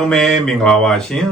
အားလုံးပဲမင်္ဂလာပါရှင်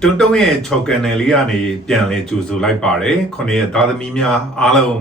တွန်းတုံးရဲ့ချော်ကန်နယ်လေးကနေပြန်လဲကြိုဆိုလိုက်ပါတယ်ခုနှစ်ရက်သားသမီးများအားလုံး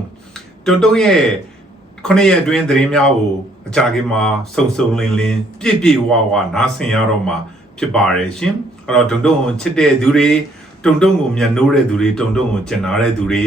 တွန်းတုံးရဲ့ခုနှစ်ရက်အတွင်းသတင်းများကိုအကြခင်မှာစုံစုံလင်းလင်းပြည့်ပြည့်ဝဝနားဆင်ရတော့မှာဖြစ်ပါတယ်ရှင်အဲ့တော့တွန်းတုံးကိုချစ်တဲ့သူတွေတွန်းတုံးကိုမျက်နှိုးတဲ့သူတွေတွန်းတုံးကိုကျင်နာတဲ့သူတွေ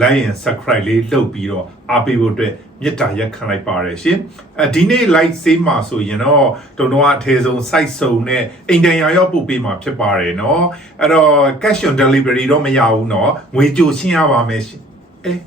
like and subscribe လေးလုပ်ပြီးတော့အားပေးဖို့အတွက်မေတ္တာရက်ခံလိုက်ပါတယ်ရှင်အဲဒီနေ့ like ဆေးမှာဆိုရင်တော့တုံတုံကအထေဆုံး site စုံနဲ့အိမ်တန်ရာရောက်ပို့ပေးမှာဖြစ်ပါတယ်เนาะအဲ့တော့ cash on delivery တော့မရဘူးเนาะငွေကြိုရှင်းရပါမယ်ရှင်အေး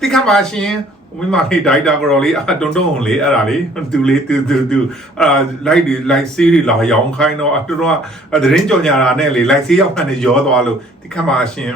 တိခါပါရှင် မိမလေးဒိုက်တာကတော်လေးအတုံတုံလေးအဲ့ဒါလေးသူလေးသူသူသူအဲ့ဒါလိုက်တွေလိုက်စီးတွေလာရောင်းခိုင်းတော့အတော်တော်ကသတင်းကြော်ညာတာနဲ့လေလိုက်စီးရောက်ခံနေရောသွားလို့ဒီခါမှာရှင်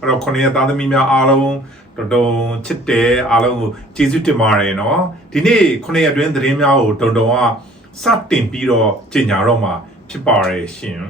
အဲ့တော့ခொနည်းသားသမီးများအားလုံးတော်တော်ချစ်တယ်အားလုံးကိုကျေးဇူးတင်ပါတယ်နော်ဒီနေ့ခொနည်းအတွင်းသတင်းများကိုတော်တော်ကစတင်ပြီးတော့ကြေညာတော့မှာဖြစ်ပါတယ်ရှင်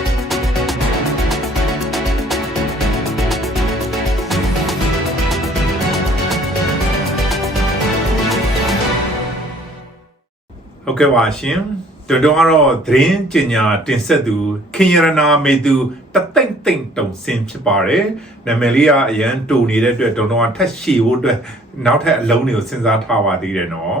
ဟုတ်ကဲ့ပါရှင်တွန်တော်ကတော့သတင်းကျင်ညာတင်ဆက်သူခင်ရနာမေသူတသိမ့်သိမ့်တုံစင်ဖြစ်ပါတယ်နာမည်လေးကအရန်တူနေတဲ့အတွက်တွန်တော်ကထက်ရှည်ဖို့အတွက်နောက်ထပ်အလုံးတွေကိုစဉ်းစားထားပါသေးတယ်နော်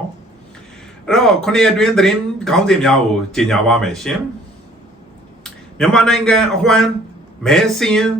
အဲ့တော့ခုနှစ်ရက်တွင်းသတင်းခေါင်းစဉ်များကိုကျင်ညာပါမယ်ရှင်မြန်မာနိုင်ငံအဝှမ်းမဲစင်း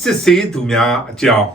စစ်ဆေးသူများအကြောင်း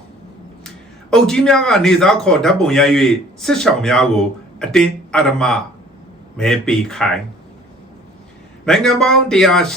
အုပ်ကြီးများကနေစားခေါ်ဓာတ်ပုံရိုက်၍စစ်ဆောင်များကိုအတင်းအဓမ္မ မဲပေးခိုင်းနိုင်ငံပေါင်း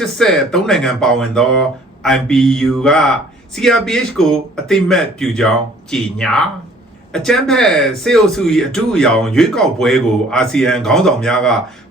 183နိုင်ငံပါဝင်သော IPU က CRPH ကိုအသိမဲ့ပြုကြောင်းကြေညာအကြမ်းဖက်စေအုပ်စု၏အထူးအယောင်ရွေးကောက်ပွဲကိုအာဆီယံခေါင်းဆောင်များက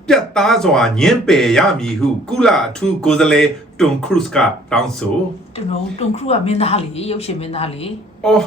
ပြတ်သားစွာညှင်းပယ်ရမည်ဟု ကုလအထူးကိုယ်စားလှယ်တွန်ခရုစ်ကတောင်းဆိုကျွန်တော်တွန်ခရူကမင်းသားလေရုပ်ရှင်မင်းသားလေအော်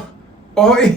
အော်အေး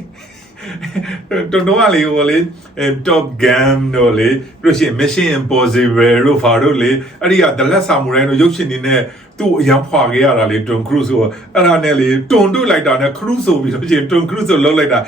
တော်တော်ကလေဟိုလေအဲ Top Gun တို့လေပြီးလို့ရှိရင် Mission Impossible တို့ဖာတို့လေအဲ့ဒီက The Last Samurai တို့ရုပ်ရှင်နေနဲ့သူ့အရန်ဖွာခဲ့ရတာလေ Tom Cruise ကိုအဲ့ဒါနဲ့လေတွန်တို့လိုက်တာနဲ့ Cruise ဆိုပြီးတော့ရှင် Tom Cruise ကိုလှုပ်လိုက်တာ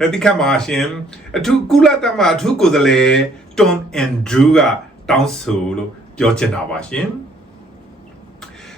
အဲဒီခါမှာရှင်အထူးကုလသမဂ္ဂအထူးကိုယ်စားလှယ် Tom Andrew ကတောင်းဆိုလို့ပြောချင်တာပါရှင်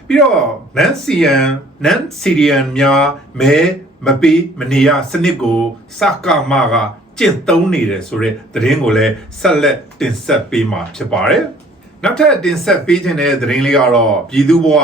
ပြီးတော့နန်စီယန်နန်စီရီယန်များမဲ မပေးမနေရစနစ်ကိုစကမကကျင့်သုံးနေတယ်ဆိုတဲ့သတင်းကိုလည်းဆက်လက်တင်ဆက်ပေးမှာဖြစ်ပါတယ်။နောက်ထပ်တင်ဆက်ပေးခြင်းတဲ့သတင်းလေးကတော့ပြည်သူဘဝ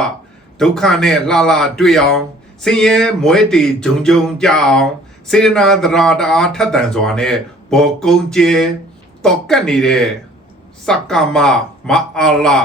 ဒုက္ခနဲ့လှလှတွေ့အောင်စင်ရဲမွဲတေဂျုံဂျုံကြအောင်စေရနာသရာတအားထက်တန်စွာနဲ့ဘောကုန်းကျဲတော့ကတ်နေတဲ့စကမမအားလာ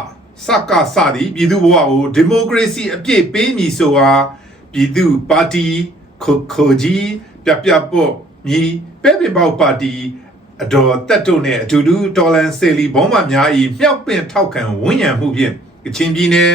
စကစသည်ပြည်သူ့ဘဝကိုဒီမိုကရေစီအပြည့်ပေးမည်ဆိုတာပြည်သူ့ပါတီ ခိုခိုကြီးပြပြပေါ့မြည်ပဲ့ပင်ပေါက်ပါတီအတော်တက်တုံနဲ့အတူတူတော်လန်ဆယ်လီဘောမများဤမြောက်ပင်ထောက်ခံဝန်းရံမှုဖြင့်ကချင်ပြည်နယ်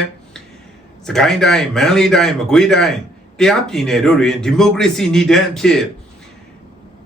စကိုင်းတိုင်းမန္တလေးတိုင်းမကွေးတိုင်းတရားပြည်နယ်တို့တွင်ဒီမိုကရေစီညီတန်းအဖြစ်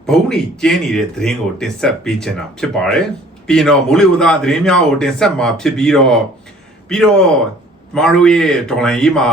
ဘုံနီကျင်းနေတဲ့သတင်းကိုတင်ဆက်ပေးချင်တာဖြစ်ပါတယ်။ပြီးရင်တော့မိုးလေဝသသတင်းများကိုတင်ဆက်မှာဖြစ်ပြီးတော့ပြီးတော့မအားတို့ရဲ့ဒေါ်လာရေးမှာ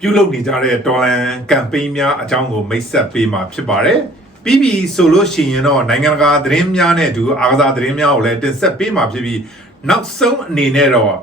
ပြုလုပ်နေကြတဲ့ဒေါ်လာကမ်ပိန်းများအကြောင်းကိုမိတ်ဆက်ပေးမှာဖြစ်ပါတယ်။ပြီးပြီဆိုလို့ရှိရင်တော့နိုင်ငံတကာသတင်းများနဲ့အတူအာကစားသတင်းများကိုလည်းတင်ဆက်ပေးမှာဖြစ်ပြီးနောက်ဆုံးအနေနဲ့တော့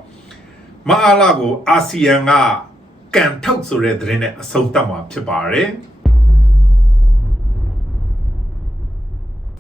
မအားလာကိုအာဆီယံကကန်ထုတ်ဆိုတဲ့သတင်းနဲ့အဆုံးသတ်မှာဖြစ်ပါတယ်။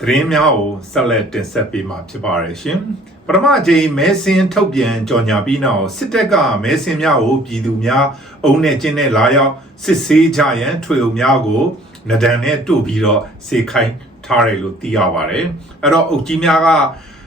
သတင်းများကိုဆက်လက်တင်ဆက်ပေးမှာဖြစ်ပါတယ်ရှင်။ပထမအကြိမ်မဲစင်းထုတ်ပြန်ကြော်ညာပြီးနောက်စစ်တပ်ကမဲစင်းများကိုပြည်သူများအုံနဲ့ကျင်းနဲ့လာရောက်စစ်ဆေးကြရန်ထွေအုံများကိုနဒန်နဲ့တို့ပြီးတော့စေခိုင်းထားတယ်လို့သိရပါတယ်။အဲ့တော့အုပ်ကြီးများက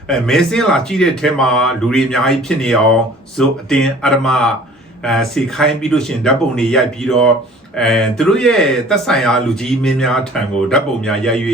အဲမဲစင်းလာကြည့်တဲ့ထဲမှာလူတွေအများကြီးဖြစ်နေအောင်ဇိုအတင်းအရမ အဲစီခိုင်းပြီးလို့ရှရင်ဓာတ်ပုံတွေရိုက်ပြီးတော့အဲသူတို့ရဲ့သက်ဆိုင်ရာလူကြီးမင်းများထံကိုဓာတ်ပုံများရိုက်၍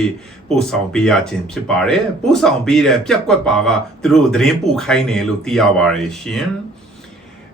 ပို့ဆောင်ပေးရခြင်းဖြစ်ပါတယ်ပို့ဆောင်ပေးတဲ့ပြက်ကွက်ပါကသူတို့သတင်းပို့ခိုင်းတယ်လို့သိရပါတယ်ရှင်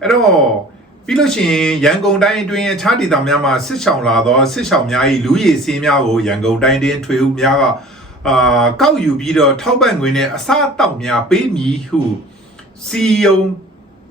အဲ့တော့ပြီးလို့ရှိရင်ရန်ကုန်တိုင်းအတွင်းအခြားဒေသများမှာစစ်ဆောင်လာသောစစ်ဆောင်များ၏လူရည်စင်းများကိုရန်ကုန်တိုင်းတွင်ထွေဦးများကအာကောက်ယူပြီးတော့ထောက်ပံ့ငွေနဲ့အစားအသောက်များပေးမည်ဟုစီယုံ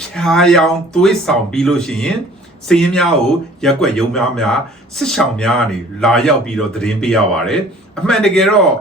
ဖြာယောင်သွေးဆောင်ပြီးလို့ရှိရင်စည်ရင်များကိုရက်ွက်ရုံများများစစ်ဆောင်များကနေလာရောက်ပြီးတော့သတင်းပေးရပါတယ်အမှန်တကယ်တော့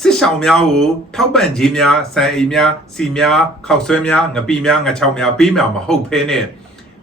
စစ်ဆောင်များကိုထောက်ပံ့ခြင်းများစံအိမ်များစီများခောက်ဆွဲများငပိများငချောင်များပေးမှာမဟုတ်ဖဲနဲ့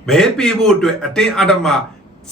မဲပေးဖို့အတွက်အတင်းအဓမ္မ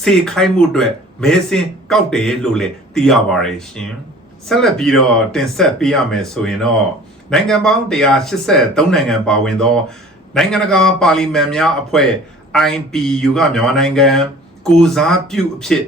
စေခိုင်းမှုအတွက်မဲစင်းကောက်တယ်လို့လည်းသိရပါတယ်ရှင်ဆက်လက်ပြီးတော့တင်ဆက်ပေးရမယ်ဆိုရင်တော့နိုင်ငံပေါင်း183နိုင်ငံပါဝင်သော နိုင်ငံတကာပါလီမန်များအဖွဲ့ IPU ကမြန်မာနိုင်ငံကိုစားပြုအဖြစ်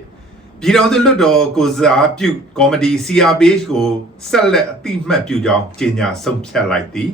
ပြည်တော်စုလွတ်တော်ကိုစားပြုကော်မတီ CRPH ကိုဆက်လက်အတိမတ်ပြုကြောင်းကြေညာဆုံးဖြတ်လိုက်သည်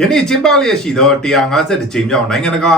ယနေ့ကျင်းပလျက်ရှိသော150ကြိမ်မြောက်နိုင်ငံတကာ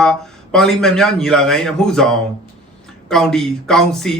ပါလီမန်များညီလာခံ၏အမှုဆောင်ကောင်တီကောင်စီ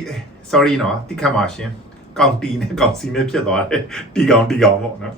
sorry နော်တိခတ်ပါရှင်ကောင်တီနဲ့ကောင်စီနဲ့ဖြစ်သွားတယ်တီကောင်တီကောင်ပေါ့နော်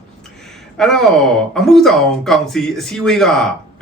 အဲ့တော့အမှုဆောင်ကောင်စီအစည်းအဝေးက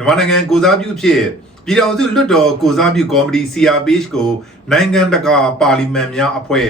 မြန်မာနိုင်ငံကိုစားပြုဖြစ်ပြည်ထောင်စုလွှတ်တော်ကိုစားပြုကော်မတီ CRPH ကိုနိုင်ငံတကာပါလီမန်များအဖွဲ့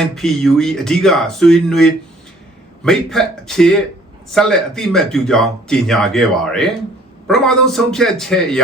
IPUE အဓိကဆွေးနွေးမိတ်ဖက်အဖြစ်ဆက်လက်အတိအမတ်ပြုကြောင်းကြေညာခဲ့ပါတယ်ပထမဆုံးဆုံးဖြတ်ချက်အရ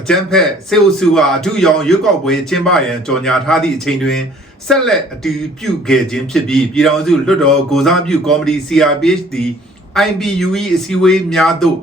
အကြံဖက်စေအိုစုဟာအထူးရောင်ရွက်ကောက်ပွဲကျင်းပရန်ကြော်ညာထားသည့်အချိန်တွင်ဆက်လက်အတည်ပြုခဲ့ခြင်းဖြစ်ပြီးပြည်ထောင်စုလွှတ်တော်ကိုစားပြုကော်မတီ CRPH သည် IBUE အစည်းအဝေးများသို့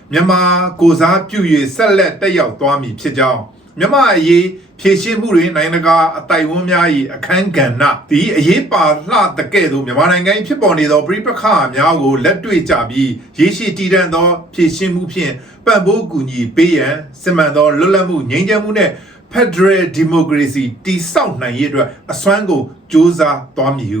မြန်မာကိုစားပြု၍ဆက်လက်တက်ရောက်သွားမည်ဖြစ်ကြောင်းမြန်မာအရေးဖြည့်ရှင်းမှုတွင်နိုင်ငံတကာအတိုင်ဝန်းများ၏အခမ်းကဏ္ဍသည်အရေးပါလှတကဲ့သို့မြန်မာနိုင်ငံ၏ဖြစ်ပေါ်နေသောပြည်ပခါများကိုလက်တွေ့ကြပြီးရေရှိတည်တံ့သောဖြည့်ရှင်းမှုဖြင့်ပံ့ပိုးကူညီပေးရန်စစ်မှန်သောလွတ်လပ်မှုငြိမ်းချမ်းမှုနှင့် Federal Democracy တည်ဆောက်နိုင်ရေးအတွက်အစွမ်းကိုစ조사သွားမည်ဟု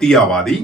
သိရပါသည်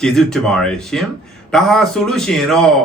ကျေးဇူးတင်ပါတယ်ရှင်ဒါဟာဆိုလို့ရှိရင်တော့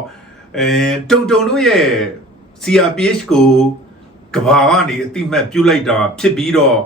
အဲတုံတုံတို့ရဲ့ CRPH ကိုကဘာကနေအတိမတ်ပြုတ်လိုက်တာဖြစ်ပြီးတော့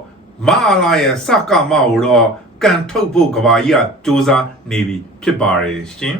မအားလာရဲ့စကမကိုတော့ကန်ထုတ်ဖို့ကဘာကြီးကစူးစမ်းနေပြီဖြစ်ပါတယ်ရှင်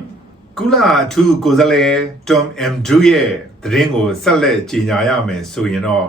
ကုလာအထူးကိုယ်စားလှယ် Tom M. Drew ရဲ့သတင်းကိုဆက်လက်ကြီးညာရမယ်ဆိုရင်တော့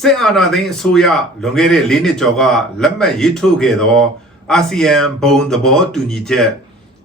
စစ်အာဏာသိမ်းအစိုးရလွန်ခဲ့တဲ့၄နှစ်ကျော်ကလက်မှတ်ရေးထိုးခဲ့သောအာဆီယံဘုံသဘောတူညီချက်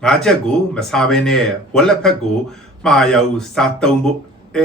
၅ချက်ကိုမစားဘဲနဲ့ဝက်လက်ဖက်ကို မှားရောက်စားသုံးဖို့အဲ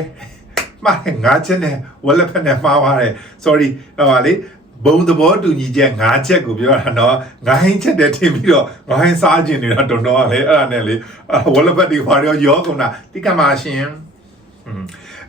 မှားငါးချက်နဲ့ဝက်လက်ဖက်နဲ့မှားပါတယ် sorry ဟောပါလေဘုံသဘောတူညီချက်၅ချက်ကိုပြောတာနော်ငါဟင်းချက်တဲ့ထင်ပြီးတော့ငါဟင်းစားခြင်းနေတာတော်တော်လေအဲ့ဒါနဲ့လေဝက်လက်ဖက်ဒီဘာရောရောကုန်တာတိကမာရှင်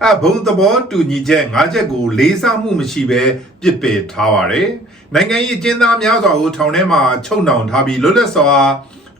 အဘုံသဘောတူညီချက်၅ချက်ကိုလေးစားမှုမရှိဘဲပြစ်ပယ်ထားပါတယ်။နိုင်ငံရေးအကျဉ်းသားများစွာကိုထောင်ထဲမှာချုပ်နှောင်ထားပြီးလွတ်လပ်စွာ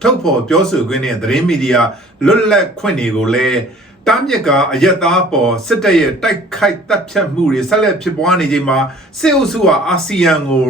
ထုတ်ဖော်ပြောဆိုခွင့်နဲ့သတင်းမီဒီယာလွတ်လပ်ခွင့်တွေကိုလည်းတားမြစ်ကအယက်သားပေါ်စစ်တပ်ရဲ့တိုက်ခိုက်တပ်ဖြတ်မှုတွေဆက်လက်ဖြစ်ပွားနေချိန်မှာစစ်အုပ်စုဟာအာဆီယံကို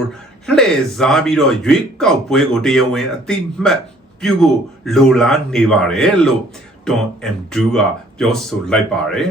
လှည့်စားပြီးတော့ရွေးကောက်ပွဲကိုတရားဝင် အတိမတ်ပြုဖို့လိုလားနေပါတယ်လို့တွန်အမ်ဒူးကပြောဆိုလိုက်ပါတယ်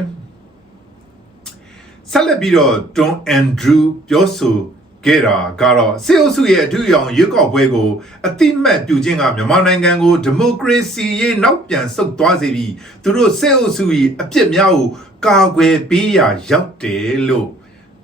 ဆက်လက်ပြီးတော့တွန်အန်ဒရူးပြောဆို ခဲ့တာကတော့စေအုပ်စုရဲ့အထူးရောင်ရွေးကောက်ပွဲကိုအတိမတ်ပြုခြင်းကမြန်မာနိုင်ငံကိုဒီမိုကရေစီရေးနောက်ပြန်ဆုတ်သွားစေပြီးသူတို့စေအုပ်စု၏အပြစ်များကိုကာကွယ်ပေးရာရောက်တယ်လို့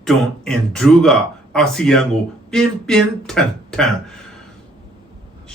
တွန်အန်ဒရူးကအာဆီယံကိုပြင်းပြင်းထန်ထန်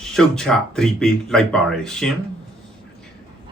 ရှုတ်ချသတိပေးလိုက်ပါတယ်ရှင်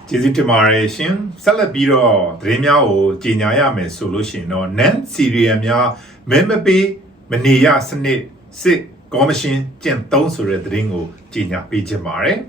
ကျေးဇူးတင်ပါတယ်ရှင်ဆက်လက်ပြီးတော့သတင်းများကိုကြီးညာရမယ်ဆိုလို့ရှိရင်တော့ NAN Syria များမဲမပေး မနေရစနစ်စစ်ကော်မရှင်ကျင့်သုံးဆိုတဲ့သတင်းကိုကြီးညာပေးခြင်းပါတယ်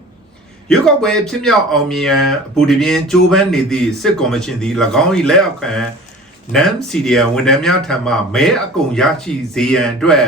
ရွေးကောက်ပွဲဖြစ်မြောက်အောင်မြင်ရန်အပူတပြင်းကြိုးပမ်းနေသည့်စစ်ကော်မရှင်သည်၎င်း၏လက်အောက်ခံ NAN Syria ဝန်ထမ်းများထံမှမဲအကုန်ရရှိစေရန်အတွက်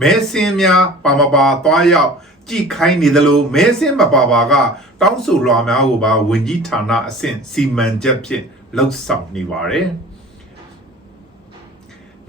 မဲစင်းများပါမပါသွားရောက်ကြည်ခိုင်းနေသလိုမဲစင်းမပါပါကတောင်းဆိုလွှာများကိုပါဝင်ကြီးဌာနအဆင့်စီမံချက်ဖြင့်လှုပ်ဆောင်နေပါတယ်။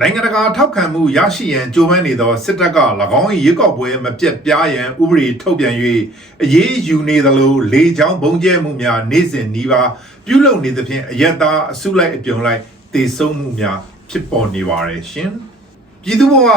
နိုင်ငံတကာထောက်ခံမှုရရှိရန်ကြိုးပမ်းနေသောစစ်တပ်က၎င်း၏ရွေးကောက်ပွဲမပြတ်ပြားရန်ဥပဒေထုတ်ပြန်၍အရေးယူနေသလိုလေကြောင်းဘုံကျဲမှုများနေ့စဉ်နှီးပါပြုလုပ်နေသဖြင့်အယက်သားအစုလိုက်အပြုံလိုက်တေဆုံးမှုများဖြစ်ပေါ်နေပါတယ်ရှင်။ပြည်သူဘဝ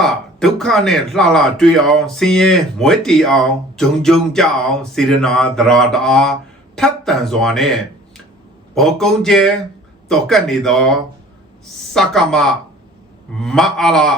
ဒုက္ခနဲ့လှလှတွေ့အောင်ဆင်းရဲမွဲတေအောင်ဂျုံဂျုံကြအောင်စေရနာသရာတအားထပ်တန်စွာနဲ့ဘောကုန်းကျဲတော်ကတ်နေသောစကမ မအားလာ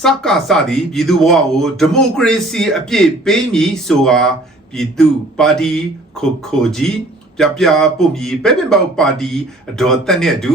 စက္ကစသည်ပြည်သူဘဝကိုဒီမိုကရေစီအပြည့်ပေးမည်ဆိုတာပြည်သူပါတီခိုခိုကြီးပြပြပုံမီပဲပင်ပေါပါတီအတော်တက်နဲ့တူ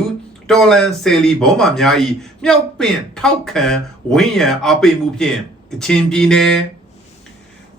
တော်လန်ဆယ်လီဘောမာများဤမြောက်ပင့်ထောက်ခံဝင်းရံအားပေးမှုဖြင့်ကချင်ပြည်နယ်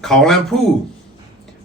ခေါလန်ဖူး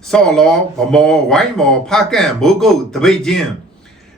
ဆော်လောဗမောဝိုင်းမောဖားကန်မိုးကုတ်တပိတ်ချင်း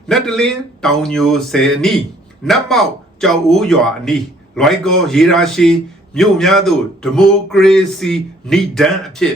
နတ်တလင်းတောင်ညိုဆယ်အနီးနတ်မောက် ကြောက်ဦးရွာအနီးလွိုင်ကောရေရာရှိမြို့များသို့ဒီမိုကရေစီနိဒန်းအဖြစ်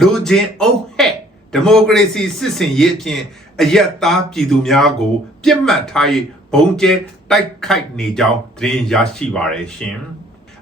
လူချင်းအုံးဟဲ့ဒီမိုကရေစီစစ်စင်ရေးအဖြစ်အယက်သားပြည်သူများကိုပြစ်မှတ်ထား၍ဘုံကျဲတိုက်ခိုက်နေကြောင်းသတင်းရရှိပါရရှင်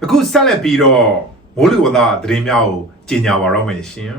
အခုဆက်လက်ပြီးတော့မိုးလေဝသသတင်းများကိုကြီးညာပါတော့မယ်ရှင်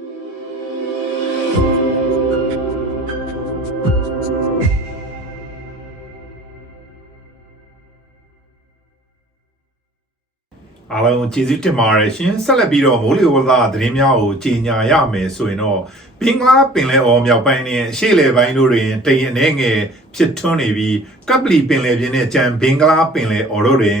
အားလုံးကျေးဇူးတင်ပါတယ်ရှင်ဆက်လက်ပြီးတော့မိုးလေဝသသတင်းများကိုကြီးညာရမယ်ဆိုရင်တော့ဘင်္ဂလားပင်လယ်အော်မြောက်ပိုင်းနဲ့အရှေ့လယ်ပိုင်းတို့တွင်တိမ်အနေငယ်ဖြစ်ထွန်းနေပြီးကပလီပင်လယ်ပြင်နဲ့ကြံဘင်္ဂလားပင်လယ်အော်တို့တွင်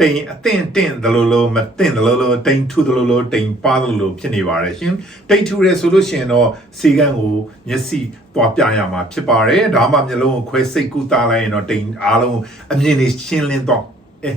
တိမ်အသင့်တင့်ဒလိုလိုမတင့်ဒလိုလိုတိမ်ထူဒလိုလိုတိမ်ပါဒလိုလိုဖြစ်နေပါတယ်ရှင်တိမ်ထူရဲဆိုလို့ရှိရင်တော့စီကန်းကိုမျက်စိတွားပြရမှာဖြစ်ပါတယ်ဒါမှမျက်လုံးကိုခွဲစိတ်ကူးသားလိုက်ရင်တော့တိမ်အားလုံးအမြင်တွေရှင်းလင်းတော့အဲ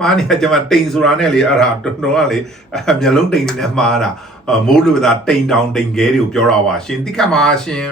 မာနေကျွန်မတိန်ဆိုတာနဲ့လေအဲ့ဒါတုံတုံကလေအဲ့မျက်လုံးတိန်နေနဲ့မှားတာအမိုးလူသာတိန်တောင်တိန်ခဲတွေကိုပြောတာပါရှင်တိခတ်ပါရှင်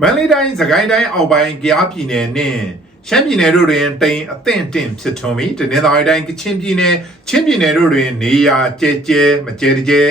မန္တလေးတိုင်းစကိုင်းတိုင်းအောက်ပိုင်းကြားပြည်နယ်နဲ့ရှမ်းပြည်နယ်တို့တွင်တိန်အသင့်တင့်ဖြစ်ထွန်းပြီးတနင်္သာရီတိုင်းကချင်ပြည်နယ်ချင်းပြည်နယ်တို့တွင် နေရာကျဲကျဲမကျဲကျဲ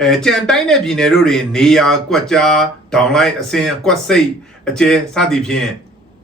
အဲကြံတိုင်းတဲ့ပြည်နယ်တို့တွင် နေရာကွက်ကြားဒေါင်လိုက်အစင်ကွက်စိတ်အကျဲစသည်ဖြင့်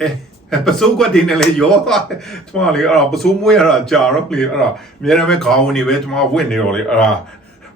အဲ ပစိုးကွက်တင်နဲ့လေရောသွားတယ်ကျွန်မလေအဲ့ဒါပစိုးမွေးရတာကြာတော့လေအဲ့ဒါအများရမဲ့ခေါင်းဝင်နေပဲကျွန်မဝင့်နေတော့လေအဲ့ဒါ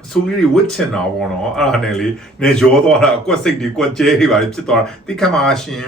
ပစိုးလေးတွေဝစ်ချင်တာပေါ့နော်အဲ့ဒါနဲ့လေနေရောသွားတာကွက်စိတ်တွေကွက်ကျဲတွေပါလေဖြစ်သွားတာတိခတ်မှာရှင်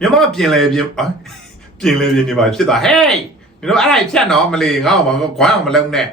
မြမပြင်လေပြင်အာပြင်လေပြင်နေပါဖြစ်သွားဟေးမင်းတို့အဲ့ဒါဖြတ်တော့မလေးငါ့အောင်မခွမ်းအောင်မလုံးနဲ့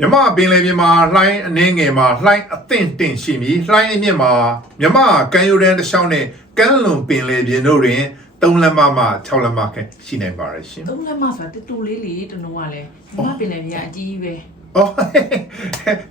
မြမပင်လေပြင်မှာလှိုင်းအနှင်းငယ်မှာလှိုင်းအသင့်တင့်ရှိပြီးလှိုင်းအမြင့်မှာမြမကမ်းရိုးတန်းတစ်လျှောက်နဲ့ကမ်းလွန်ပင်လေပြင်တို့တွင်3လက်မမှ6လက်မခန့်ရှိနိုင်ပါရဲ့ရှင်သုံးလက်မဆိုတာတူတူလေးလေးတနုံကလည်းဒီမှာပင်လယ်ပြအကြီးပဲ။အော်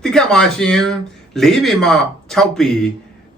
တိကမှာရှင်၄ပေမှ6ပေ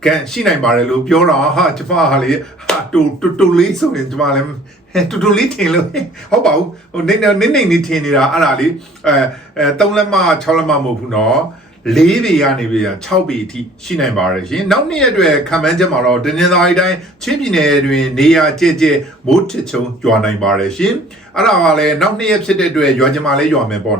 ကန်ရှိနိုင်ပါတယ်လို့ပြောတာဟာကျမဟာလေဟာတူတူတူလေးဆိုရင်ကျမလည်းဟဲ့တူတူလေးထင်လို့ဟုတ်ပါဘူးဟိုနေနေနေနေနေထင်နေတာအဲ့ဒါလေအဲအဲ3လက်မ6လက်မမဟုတ်ဘူးနော် ၄ပေကနေပြီး6ပေအထိရှိနိုင်ပါတယ်ရှင်နောက်နေ့ရက်အတွက်ခံမှန်းချက်မှာတော့တင်းတင်းသားရီတိုင်းချင်းပြည်နယ်တွင်နေရာကျဲကျဲမိုးထစ်ချုံရွာနိုင်ပါတယ်ရှင်အဲ့ဒါကလည်းနောက်နေ့ရက်ဖြစ်တဲ့အတွက်ရွာချင်မှလည်းရွာမယ်ပေါ့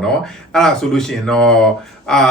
နော်အဲ့ဒါဆိုလို့ရှိရင်တော့အာ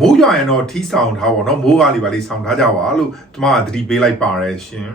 မိုးရွာရင်တော့ထီးဆောင်ထားပါတော့မိုးကားလေးပါလေးဆောင်ထားကြပါလို့ကျွန်မကသတိပေးလိုက်ပါတယ်ရှင်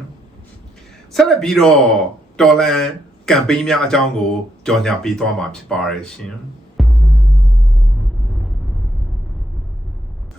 ဆက်လက်ပြီးတော့တော်လန်ကမ်ပိန်းများအကြောင်းကိုကြော်ညာပေးသွားမှာဖြစ်ပါတယ်ရှင်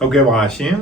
ဟုတ်ကဲ့ပါရှင်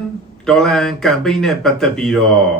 တော်လန်ကမ်ပိန်းနဲ့ပတ်သက်ပြီးတော့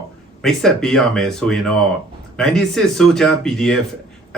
မိတ်ဆက်ပေးရမယ်ဆိုရင်တော့96 Soldier PDF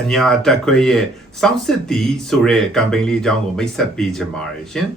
အညာတက်ခွဲရဲ့စောင့်စစ်တီဆိုတဲ့ကမ်ပိန်းလေးအကြောင်းကိုမိတ်ဆက်ပေးချင်ပါတယ်ရှင်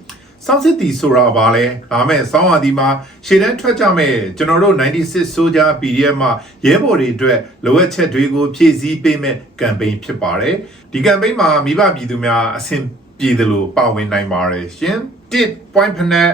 စောင့်စစ်တီဆိုတာဘာလဲဒါမဲ့စောင်းဟာဒီမှာရှေ့တန်းထွက်ကြမဲ့ကျွန်တော်တို့96 Soldier PDF မှာရဲဘော်တွေအတွက်လိုအပ်ချက်တွေကိုဖြည့်ဆည်းပေးမဲ့ကမ်ပိန်းဖြစ်ပါတယ်ဒီကမ်ပိန်းမှာမိဘပြည်သူများအဆင်ပြေသလိုပါဝင်နိုင်ပါတယ်ရှင်1 point ဖနက်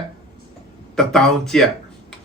1000ကျပ်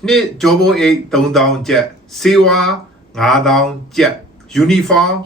နှစ်ဂျိုဘိုအိတ်3000ကျပ်စေဝါ9000ကျပ်ယူနီဖောင်း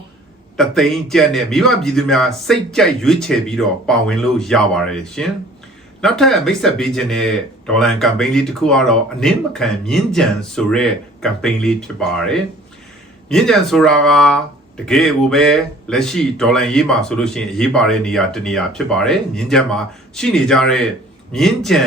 တသိန်းကျပ်နဲ့မိဘပြည်သူများစိတ်ကြိုက်ရွေးချယ်ပြီးတော့ပါဝင်လို့ရပါတယ်ရှင်နောက်ထပ်မိတ်ဆက်ပေးခြင်းတဲ့ဒေါ်လာကမ်ပိန်းလေးတစ်ခုကတော့အနည်းမခံမြင်းကြံဆိုတဲ့ကမ်ပိန်းလေးဖြစ်ပါတယ်မြင်းကြံဆိုတာကတကယ်ကိုပဲလက်ရှိဒေါ်လာရေးမှာဆိုလို့ရှိရင်အရေးပါတဲ့နေရာတစ်နေရာဖြစ်ပါတယ်မြင်းကြံမှာရှိနေကြတဲ့မြင်းကြံ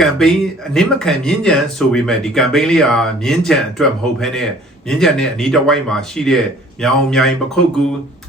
ကမ်ပိန်းအနည်းမခံမြင်းကြံဆိုပေမဲ့ဒီကမ်ပိန်းလေးဟာမြင်းကြံအတွက်မဟုတ်ဘဲနဲ့မြင်းကြံနဲ့အနီးတစ်ဝိုက်မှာရှိတဲ့မြောင်မြိုင်ပခုတ်ကူ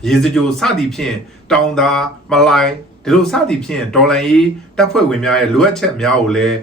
ရေစကြိုစသည်ဖြင့်တောင်သာမလိုက်ဒီလိုစသည်ဖြင့်ဒေါ်လာရေးတပ်ဖွဲ့ဝင်များရဲ့လိုအပ်ချက်များကိုလည်း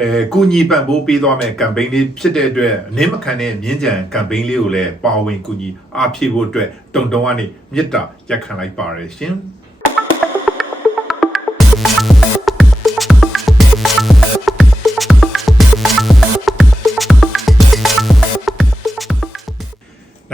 အဲကူညီပံ့ပိုးပေးသွားမဲ့ကမ်ပိန်းလေးဖြစ်တဲ့အတွက်အနည်းမခံတဲ့မြင်းကြံကမ်ပိန်းလေးကိုလည်းပါဝင်ကူညီအားဖြည့်ဖို့အတွက်တုံတုံကနေမြစ်တာရက်ခံလိုက်ပါရရှင်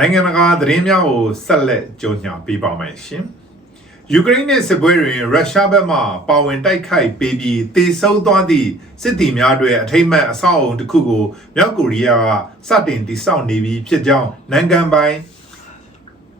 နိုင်ငံတကာသတင်းများကိုဆက်လက်ကြော်ညာပေးပါမယ်ရှင်။ယူကရိန်းနဲ့စစ်ပွဲတွင်ရုရှားဘက်မှပါဝင်တိုက်ခိုက်ပေးပြီးတေဆုံးသွားသည့်စစ်သည်များတွေအထိမ့်မှတ်အဆောက်အုံတစ်ခုကိုမြောက်ကိုရီးယားကစတင်တည်ဆောက်နေပြီးဖြစ်ကြောင်းနိုင်ငံပိုင်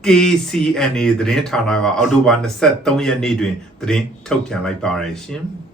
KCNA သတင်းဌာနကအောက်တိုဘာ23ရက်နေ့တွင်သတင်းထုတ်ပြန်လိုက်ပါရရှင်။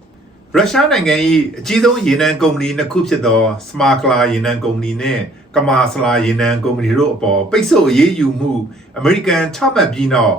ရုရှားနိုင်ငံ၏အကြီးဆုံးရေနံကုမ္ပဏီနှစ်ခုဖြစ်သော Smarkla ရေနံကုမ္ပဏီနှင့် Kamasla ရေနံကုမ္ပဏီတို့အပေါ်ပိတ်ဆို့အရေးယူမှုအမေရိကန်ချမှတ်ပြီးနောက်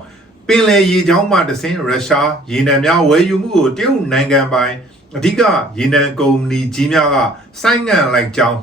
ပင်လယ်ရေကြောင်းမှတဆင်းရုရှားရေနံများဝယ်ယူမှုကိုတရုတ်နိုင်ငံပိုင်အဓိကရေနံကုမ္ပဏီကြီးများကဆိုင်းငံ့လိုက်ကြောင်း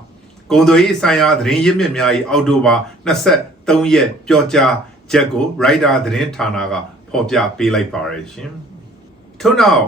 ကုန်သွယ်ရေးဆိုင်ရာသတင်းရင်းမြစ်များ၏အောက်တိုဘာ23ရက်ပြောကြားချက်ကို Rider သတင်းဌာနကဖော်ပြပေးလိုက်ပါရရှင်။ထို့နောက်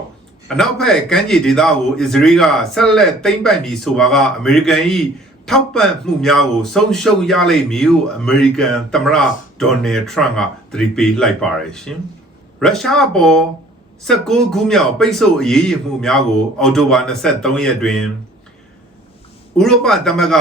အနောက်ဘက်ကမ်းခြေဒေသကိုအစ္စရေးကဆက်လက်သိမ်းပိုက်ပြီးဆိုပါကအမေရိကန်၏ ထောက်ပံ့မှုများကိုဆုံးရှုံးရလိမ့်မည်ဟုအမေရိကန်သမ္မတဒေါ်နယ်ထရန့်ကသတိပေးလိုက်ပါတယ်ရှင်။ရုရှားအပေါ်16ခုမြောက်ပိတ်ဆို့အရေးယူမှုများကို အောက်တိုဘာ23ရက်တွင်ဥရောပသမဂ္ဂ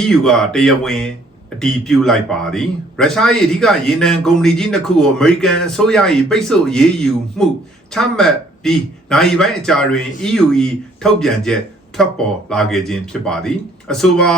EU ကတရားဝင်အတည်ပြုလိုက်ပါသည်ရုရှား၏အဓိကရေနံကုမ္ပဏီကြီးနှစ်ခုကိုအမေရိကန်အစိုးရ၏ပိတ်ဆို့အရေးယူမှုချမှတ်ပြီးနိုင်ပိုင်းအကြာတွင် EU ၏ထုတ်ပြန်ချက် ထွက်ပေါ်လာခဲ့ခြင်းဖြစ်ပါသည်အဆိုပါ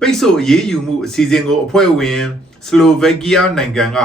ပိတ်ဆို့အရေးယူမှုအစီအစဉ်ကိုအဖွဲ့ဝင်စလိုဗက်ကီးယားနိုင်ငံက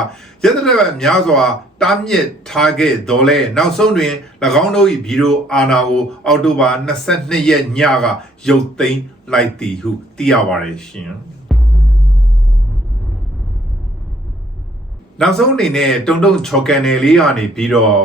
ရသတပတ်များစွာတားမြစ်ထားခဲ့တော်လဲနောက်ဆုံးတွင်၎င်းတို့၏ဗီဒီယိုအာနာကို အောက်တိုဘာ22ရက်ညကရုပ်သိမ်းလိုက်သည်ဟုသိရပါတယ်ရှင်နောက်ဆုံးအနေနဲ့တုံတုံချော်ကန်နယ်လေးကနေပြီးတော့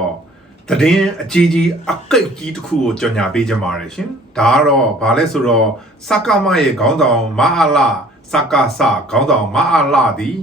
သတင်းအကြီးကြီးအကိတ်ကြီးတစ်ခုကိုကြော်ညာပေးကြပါရရှင်ဒါကတော့ဘာလဲဆိုတော့စကမရဲ့ခေါင်းဆောင်မဟာလာစကစခေါင်းဆောင်မဟာလာသည်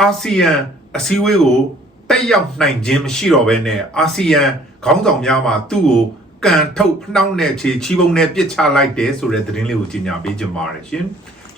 အာဆီယံအစည်းအဝေးကိုတက်ရောက်နိုင်ခြင်းမရှိတော့ဘဲနဲ့အာဆီယံခေါင်းဆောင်များမှာသူ့ကိုကန်ထုတ်နှောင်းတဲ့ခြေချီပုံနဲ့ပြစ်ချလိုက်တယ်ဆိုတဲ့သတင်းလေးကိုကြီးညာပေးကြပါရရှင်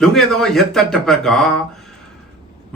လုံခဲ့သောရက်သက်တစ်ပတ်က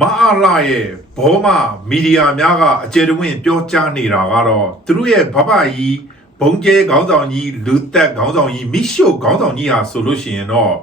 မအားလာရဲ့ဘောမမီဒီယာများကအကျယ်တဝင့်ပြောကြားနေတာကတော့သူတို့ရဲ့ဘဘကြီးဘုံကျဲခေါင်းဆောင်ကြီးလူသက်ခေါင်းဆောင်ကြီးမိရှုခေါင်းဆောင်ကြီးဟာဆိုလို့ရှိရင်တော့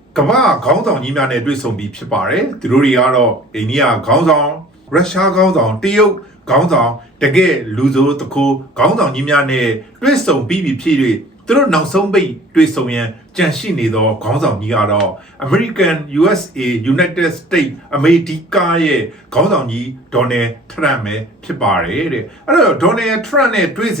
ကမ္ဘာခေါင်းဆောင်ကြီးများနဲ့တွေ့ဆုံပြီးဖြစ်ပါတယ်သူတို့တွေကတော့အိန္ဒိယခေါင်းဆောင်ရုရှားခေါင်းဆောင်တရုတ်ခေါင်းဆောင်တကယ်လူဆိုးတခိုးခေါင်းဆောင်ကြီးများနဲ့တွေ့ဆုံပြီးပြီဖြစ်၍ သူတို့နောက်ဆုံးပိတ်တွေ့ဆုံရန်ကြံရှိနေသောခေါင်းဆောင်ကြီးကတော့ American USA United States အမေရိကရဲ့ခေါင်းဆောင်ကြီးဒေါ်နယ်ထရန့်ပဲဖြစ်ပါတယ်တဲ့အဲ့တော့ဒေါ်နယ်ထရန့်နဲ့တွေ့စ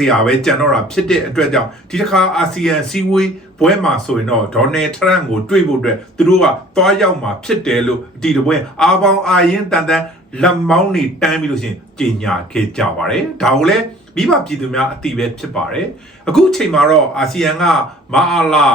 ရာပဲကြံတော့တာဖြစ်တဲ့အတွက်ကြောင့်ဒီတစ်ခါအာဆီယံစည်းဝေးပွဲမှာဆိုရင်တော့ဒေါ်နယ်ထရန့်ကိုတွေ့ဖို့အတွက်သူတို့ကသွားရောက်မှာဖြစ်တယ်လို့အတီတပွဲအာပေါင်းအာရင်တန်တန်လက်မောင်းနေတန်းပြီးလို့ရှင်ကြေညာခဲ့ကြပါတယ်ဒါကိုလည်း မိဘပြည်သူများအတိပဲဖြစ်ပါတယ်အခုချိန်မှာတော့အာဆီယံကမအားလာ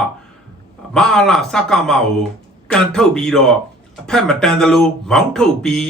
မအားလာစကမကိုကန်ထုတ်ပြီးတော့အဖက်မတန်သလိုမောင်းထုတ်ပြီး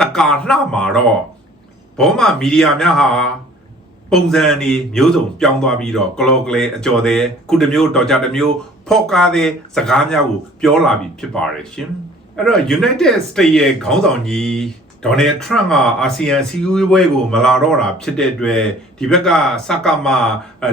တကာလှမှာတော့ဘောမမီဒီယာများဟာပုံစံနေမျိုးစုံပြောင်းသွားပြီးတော့ကလောကလဲအကျော်တဲ့ခုတစ်မျိုးတော်ကြတစ်မျိုးဖော့ကားတဲ့စကားများကိုပြောလာပြီးဖြစ်ပါတယ်ရှင်အဲ့တော့ United States ရဲ့ခေါင်းဆောင်ကြီး ဒေါ်နယ်ထရန့်ကအာဆီယံစီးပွားရေးပွဲကိုမလာတော့တာဖြစ်တဲ့အတွက်ဒီဘက်ကစကမ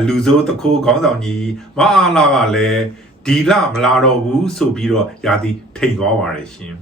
လူစိုးတခိုးခေါင်းဆောင်ကြီးမအားလာကလည်းဒီလမလာတော့ဘူးဆိုပြီးတော့ယာတီထိန်သွားပါတယ်ရှင်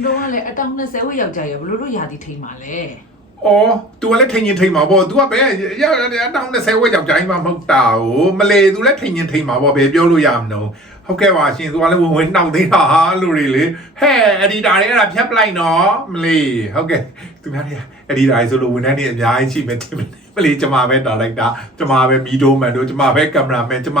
တော့ကလည်းအတောင်20ဝက်ယောက်ျားရဘလို့လို့ယာတီထိန်ပါလဲ ။အော် तू ကလည်းထိန်ရင်ထိန်မှာပေါ့။ तू ကဘယ်ရောက်တယ်အတောင်20ဝက်ကြောင်ကြိုင်းမှမဟုတ်တာ哦။မလေ तू လည်းထိန်ရင်ထိန်မှာပေါ့ဘယ်ပြောလို့ရမလို့။ ဟုတ်ကဲ့ပါရှင်။ तू ကလည်းဝင်ဝင်နှောက်သေးတာဟာလူတွေလေ။ဟဲ့အဒီတာတွေအဲ့ဒါဖြတ်ပလိုက်နော်။မလေဟုတ်ကဲ့။သူများတွေအဒီတာတွေဆိုလို့ဝန်ထမ်းတွေအများကြီးရှိမယ်တင်မလဲ။မလေကျမပဲဒါလိုက်တာကျမပဲမီဒိုမန်တို့ကျမပဲကင်မရာမန်ကျမ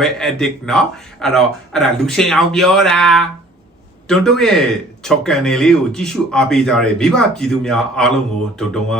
ပဲ edit နော်။အဲ့တော့အဲ့ဒါလူရှင်အောင်ပြောတာ။တွန်တုံရဲ့ချော်ကန်နယ်လေးကိုကြည့်ရှုအားပေးကြတဲ့မိဘပြည်သူများအားလုံးကိုတွန်တုံက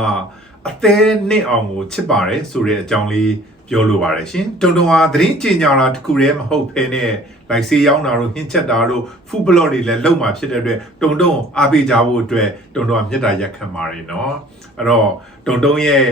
အသေးနဲ့အောင်ကိုချစ်ပါတယ်ဆိုတဲ့အကြောင်းလေးပြောလိုပါတယ်ရှင်တွန်တုံဟာသတင်းကြေညာတာတစ်ခုတည်းမဟုတ်ဘဲနဲ့ လိုက်စေးရောက်တာတို့ဟင်းချက်တာတို့ဖူဘလော့တွေလည်းလုံမှာဖြစ်တဲ့အတွက်တွန်တုံအားပေးကြဖို့အတွက်တွန်တုံကမေတ္တာရက်ခံပါတယ်နော်အဲ့တော့တွန်တုံရဲ့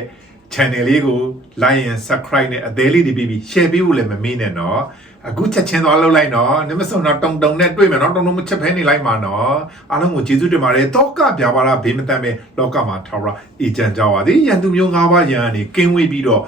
channel လေးကို like and subscribe နဲ့အသေးလေးတွေပြီးပြီး share ပေးဖို့လည်းမမေ့နဲ့နော်အခုချက်ချင်းသွားလှုပ်လိုက်နော်နမစုံတော့တုံတုံနဲ့တွေ့မယ်နော်တုံတုံမချက်ဖဲနေလိုက်မှာနော်အားလုံးကိုကျေးဇူးတင်ပါတယ်တောကပြပါလားဘေးမတတ်မဲ့လောကမှာထာဝရအေဂျင့်ကြပါသည်ရန်သူမျိုး၅ပါးရန်ကနေကင်းဝေးပြီးတော့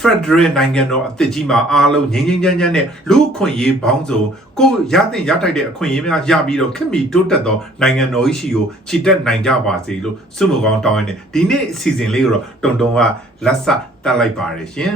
Federal နိုင်ငံတော်အသစ်ကြီးမှာအားလုံးငြိမ်းငြိမ်းချမ်းချမ်းနဲ့လူအခွင့်အရေးပေါင်းစုံကိုရတဲ့ရထိုက်တဲ့အခွင့်အရေးများရပြီးတော့ခင်မီတိုးတက်သောနိုင်ငံတော်ကြီးရှိကိုချီတက်နိုင်ကြပါစေလို့ဆုမကောင်းတောင်းရင်းနဲ့ဒီနေ့အစီအစဉ်လေးကိုတော့တုံတုံကလက်ဆက်တက်လိုက်ပါတယ်ရှင်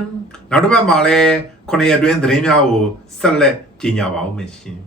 နောက်တစ်ပတ်မှာလည်းခုနှစ်ရက်တွင်းသတင်းများကိုဆက်လက်ကြီးညာပါဦးမယ်ရှင်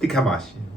တိခတ်ပါရှင်